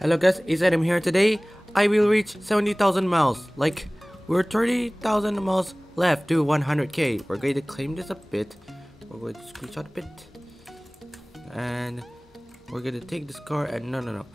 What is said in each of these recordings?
Hello guys, it's Adam here today. I will reach 70,000 miles. Like, we're 30,000 miles left to 100k. We're going to claim this a bit. We're going to screenshot a bit. And we're going to take this car and no, no, no.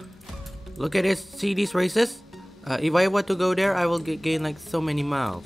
Look at this. See these races? Uh, if I want to go there, I will get, gain like so many miles.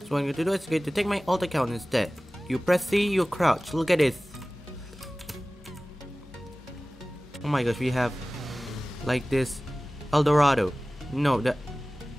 So what I'm going to do is going to take my alt account instead. You press C, you crouch. Look at this. Oh my gosh, we have like this Eldorado. No, the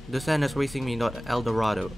the sand is racing me, not Eldorado.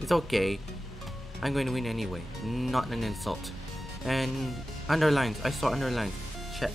It's okay. I'm going to win anyway. Not an insult. And underlines. I saw underlines. Check.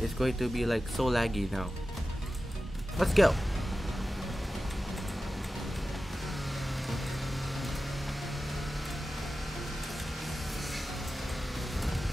It's going to be like so laggy now. Let's go.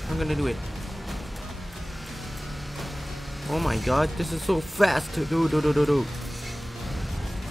I'm gonna do it. Oh my god, this is so fast do do do do do.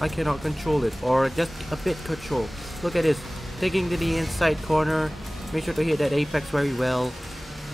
I cannot control it or just a bit control. Look at this. Taking to the inside corner. Make sure to hit that apex very well.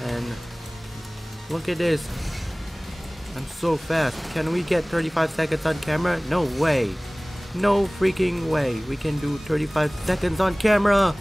And look at this. I'm so fast. Can we get 35 seconds on camera? No way. No freaking way. We can do 35 seconds on camera.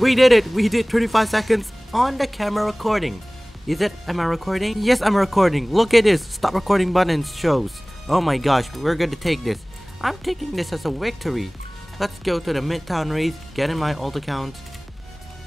We did it. We did 35 seconds on the camera recording. Is it? Am I recording? Yes, I'm recording. Look at this. Stop recording button shows. Oh my gosh, we're going to take this. I'm taking this as a victory. Let's go to the midtown race, get in my alt account.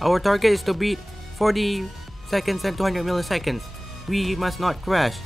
Our target is to beat 40 seconds and 200 milliseconds. We must not crash.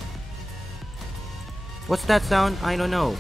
What's that sound? I don't know.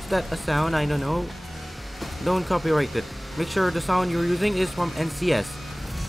Is that a sound? I don't know. Don't copyright it. Make sure the sound you're using is from NCS.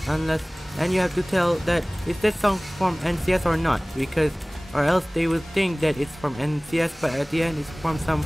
Unless and you have to tell that is that song from NCS or not because or else they will think that it's from NCS but at the end it's from some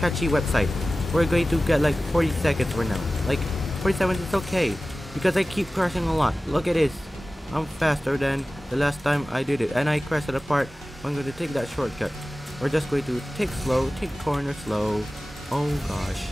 catchy website. We're going to get like 40 seconds for now. Like 47 is okay because I keep crashing a lot. Look at this. I'm faster than the last time I did it and I crashed at a part. I'm going to take that shortcut. We're just going to take slow, take corner slow. Oh gosh.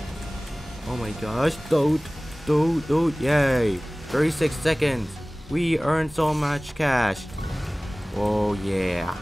Oh my gosh. Dude, dude, dude, yay. 36 seconds. We earn so much cash. Oh yeah.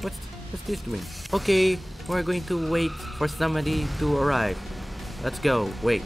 What's what's this doing? Okay, we're going to wait for somebody to arrive. Let's go. Wait.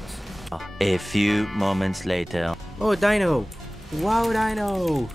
A few moments later. Oh, Dino. Wow, Dino.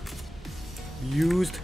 Used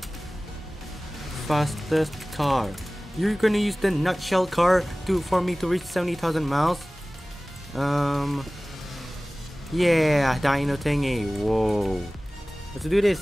fastest car. You're gonna use the nutshell car to for me to reach 70,000 miles? Um, yeah, dino thingy. Whoa. Let's do this.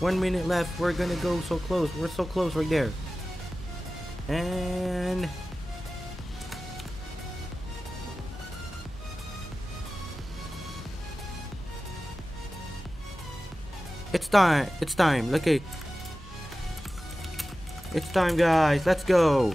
One minute left. We're gonna go so close. We're so close right there. And... It's time. It's time. Okay. It's time, guys. Let's go.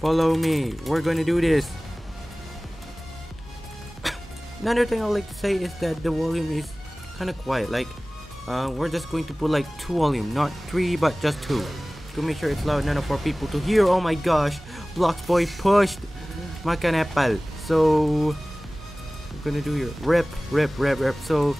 Follow me. We're gonna do this. Another thing I'd like to say is that the volume is kind of quiet. Like, uh, we're just going to put like two volume, not three, but just two. To make sure it's loud enough for people to hear. Oh my gosh. Blocks boy pushed Makan apple. So, we're gonna do here. Rip, rip, rip, rip. So,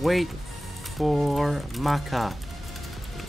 wait for Maka.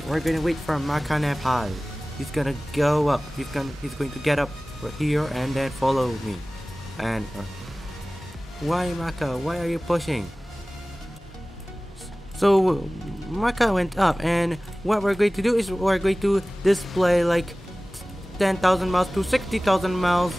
We're gonna wait for Makan apple he's gonna go up. He's gonna he's going to get up right here and then follow me. And uh, why Maka? Why are you pushing? So Maka went up and what we're going to do is we're going to display like 10,000 miles to 60,000 miles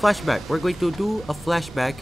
flashback. We're going to do a flashback.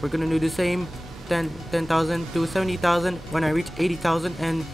We're gonna do the same 10 10,000 to 70,000 when I reach 80,000 and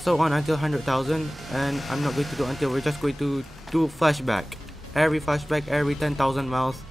so on until 100,000 and I'm not going to do until we're just going to do flashback. Every flashback every 10,000 miles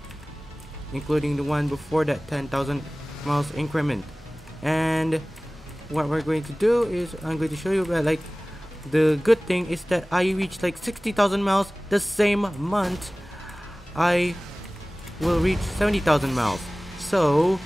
including the one before that 10,000 miles increment. And what we're going to do is I'm going to show you that like the good thing is that I reached like 60,000 miles the same month I will reach 70,000 miles. So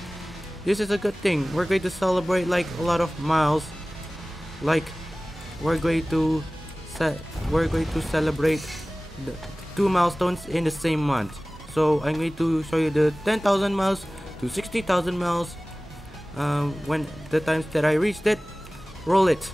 this is a good thing. We're going to celebrate like a lot of miles like we're going to we're going to celebrate the two milestones in the same month so I'm going to show you the 10,000 miles to 60,000 miles um, when the times that I reached it roll it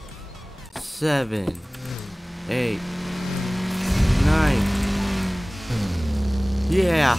seven, eight, nine. Yeah.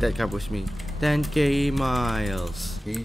That pushed me. 10k miles. Three,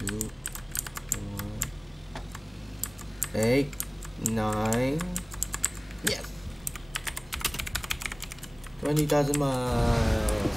two, eight, nine. Yes. 20,000 miles.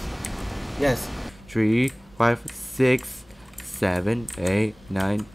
Yes. Three, five, six, seven, eight, nine.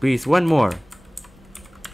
Please, one more.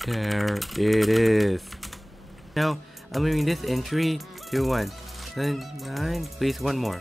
There it is. Now, I'm moving this in three, two, one. Nine, nine. Please, one more.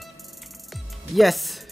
Yes!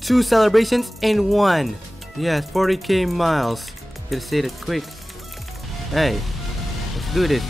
Two celebrations in one. Yes, 40k miles. Gotta say that quick. Hey, let's do this.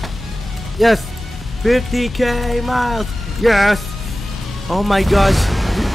Yes! 50k miles! Yes! Oh my gosh,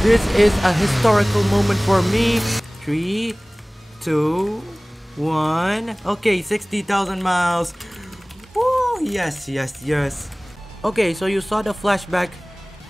this is a historical moment for me. Three, two, one. Okay, 60,000 miles. Woo! Yes, yes, yes. Okay, so you saw the flashback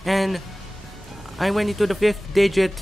and I went into the fifth digit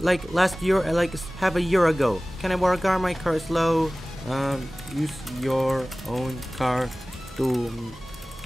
like last year, uh, like half a year ago. Can I borrow a car? My car is low. Um, use your own car to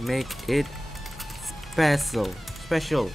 make it special. Special.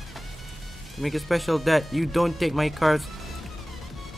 To Make it special that you don't take my cars.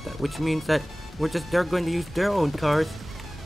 That, which means that we're just they're going to use their own cars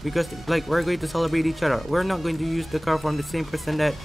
because like we're going to celebrate each other. We're not going to use the car from the same person that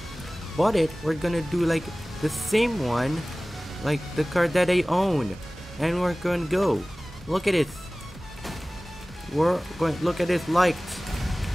bought it. We're gonna do like the same one like the car that I own and we're going to go. Look at it we're going look at this lights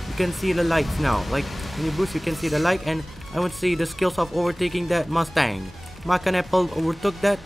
you can see the lights now. Like when you boost you can see the light and I would see the skills of overtaking that Mustang. Mac and Apple overtook that.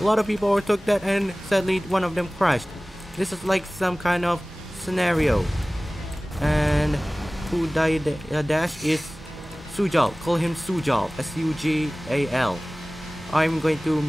A lot of people overtook that and sadly one of them crashed. This is like some kind of scenario. And who died uh, dash is Sujal. Call him Sujal. S-U-G-A-L I'm going to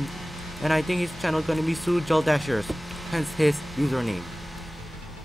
and I think his channel is going to be Sue Sujal Dashers hence his username.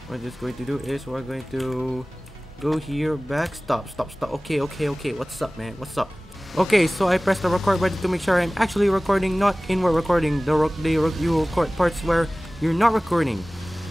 What we're just going to do is we're going to go here back. Stop stop stop. Okay okay okay. What's up man? What's up? Okay so I pressed the record button to make sure I'm actually recording not inward recording. The, the you record parts where you're not recording.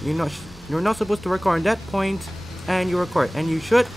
You're not you're not supposed to record that point and you record. And you should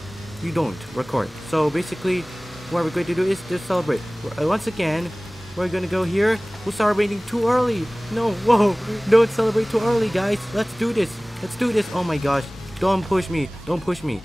you don't record. So basically what we're going to do is just celebrate. Once again we're gonna go here. We're celebrating too early. No whoa. Don't celebrate too early guys. Let's do this. Let's do this. Oh my gosh. Don't push me. Don't push me.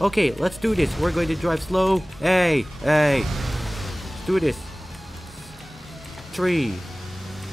Okay let's do this. We're going to drive slow. Hey hey. Let's do this. Three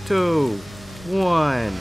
two one.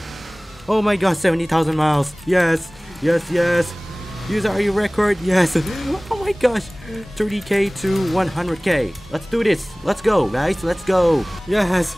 Oh my god 70,000 miles. Yes. Yes yes Use our record, yes. Oh my gosh. 30k to 100k. Let's do this. Let's go, guys. Let's go. Yes.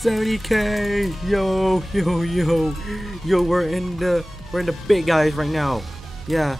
70k. Yo, yo, yo. Yo, we're in the we're in the big guys right now. Yeah.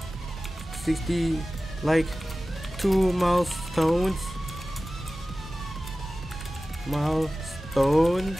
60 like two milestones. Milestones.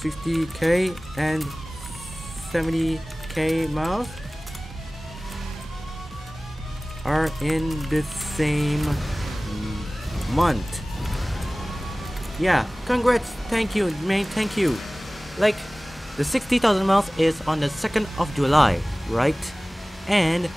60k and 70k miles are in the same month. Yeah, congrats, thank you, man, thank you. Like, the 60,000 miles is on the 2nd of July, right? And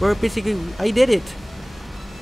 we're basically, I did it.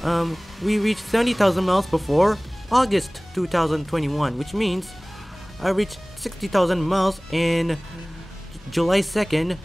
Um, we reached 70,000 miles before August 2021, which means I reached 60,000 miles in July 2nd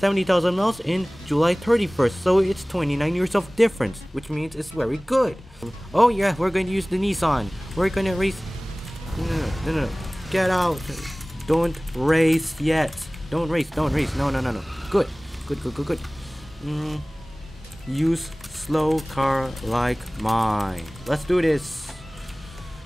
70,000 miles in July 31st, so it's 29 years of difference, which means it's very good. Oh yeah, we're going to use the Nissan. We're going to race... No, no, no, no. Get out. Don't race yet. Don't race, don't race. No, no, no, no. Good, good, good, good, good. Mm. Use slow car like mine. Let's do this.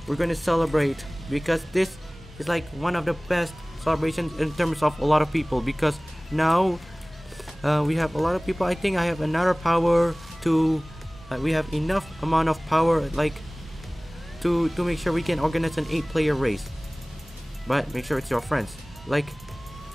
We're going to celebrate because this is like one of the best celebrations in terms of a lot of people because now uh, we have a lot of people. I think I have another power to uh, we have enough amount of power like to to make sure we can organize an eight player race. But make sure it's your friends. Like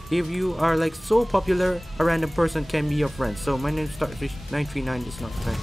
if you are like so popular a random person can be your friend. So my name starts with 939 is not friend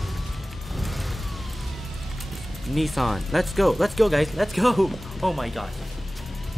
Nissan. Let's go. Let's go guys. Let's go. Oh my gosh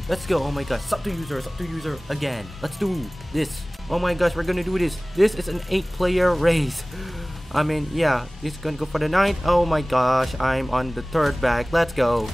let's go oh my gosh. sub to user sub to user again let's do this Oh my gosh, we're gonna do this. This is an eight player race. I mean, yeah, this is gonna go for the ninth. Oh my gosh, I'm on the third back. Let's go.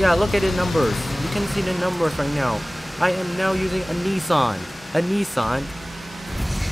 Yeah, look at the numbers. You can see the numbers right now. I am now using a Nissan. A Nissan.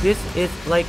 This is like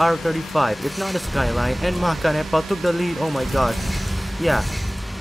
R35. It's not a Skyline. And Maka Nepal took the lead. Oh my gosh. Yeah.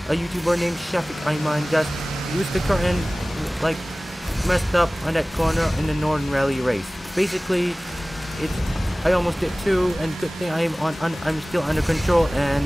A YouTuber named Shafiq Ayman just used the curtain like messed up on that corner in the Northern Rally race. Basically, it's I almost did too, and good thing I'm on, on I'm still under control, and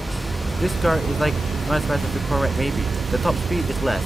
this car is like not as fast as the Corvette maybe. The top speed is less.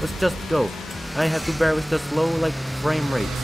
Let's just go. I have to bear with the slow like frame rates.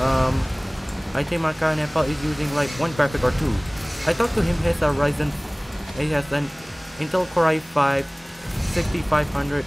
Um, I think my car Nepal is using like one graphic or two. I talked to him. He has a Ryzen. He has an Intel Core i5 6500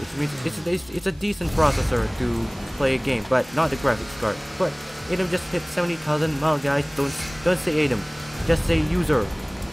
which means it's, it's, it's a decent processor to play a game, but not the graphics card. But Adam just hit 70,000 mile guys, don't don't say Adam, just say user,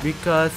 because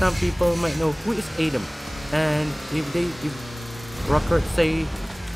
some people might know who is Adam, and if they if Rocker say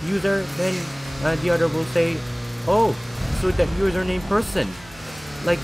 user, then uh, the other will say, oh, so that username person, like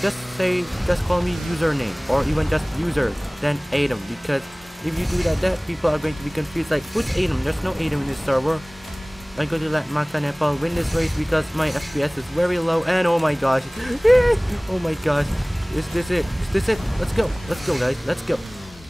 just say just call me username or even just user, then Adam. Because if you do that, that people are going to be confused like, who's Adam? There's no Adam in this server. I'm going to let Maka Nepal win this race because my FPS is very low and oh my gosh. oh my gosh. Is this it? Is this it? Let's go. Let's go guys. Let's go.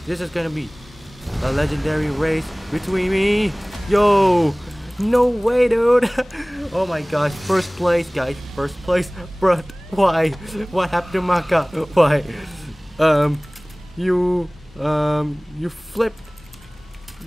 This is gonna be a legendary race between me. Yo! No way dude! oh my gosh. First place guys. First place. Bruh. Why? What happened to Maka? Why? Um you um, you flipped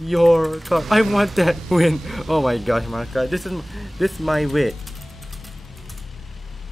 your car. I want that win. Oh my gosh, god. This is this is my win.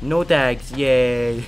No tags, yay.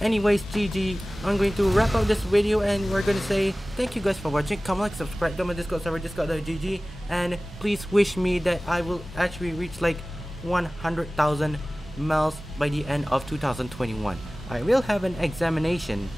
Anyways, GG. I'm going to wrap up this video and we're going to say thank you guys for watching. Comment, like, subscribe my Discord server, discord.gg. And please wish me that I will actually reach like 100,000 miles by the end of 2021. I will have an examination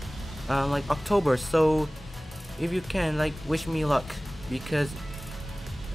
uh, like October, so if you can like wish me luck because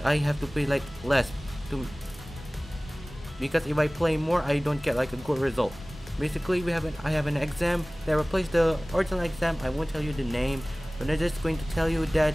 I have to play like less to because if I play more I don't get like a good result. Basically we have an I have an exam that replaced the original exam. I won't tell you the name but I'm just going to tell you that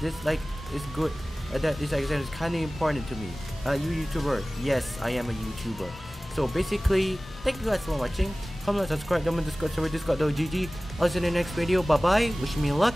this like is good uh, that this exam is kind of important to me. Uh, you YouTuber? Yes I am a YouTuber. So basically thank you guys for watching. Comment subscribe down discord server discord.gg I'll see you in the next video. Bye bye wish me luck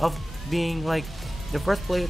of being like the first player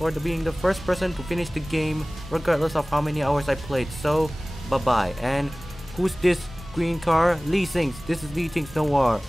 or the being the first person to finish the game regardless of how many hours I played. So bye bye. And who's this green car? Lee Sings. This is Lee Sings Noir.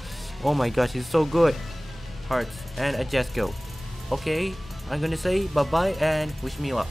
Oh my gosh, he's so good. Hearts and a Jesko. Okay, I'm gonna say bye bye and wish me luck.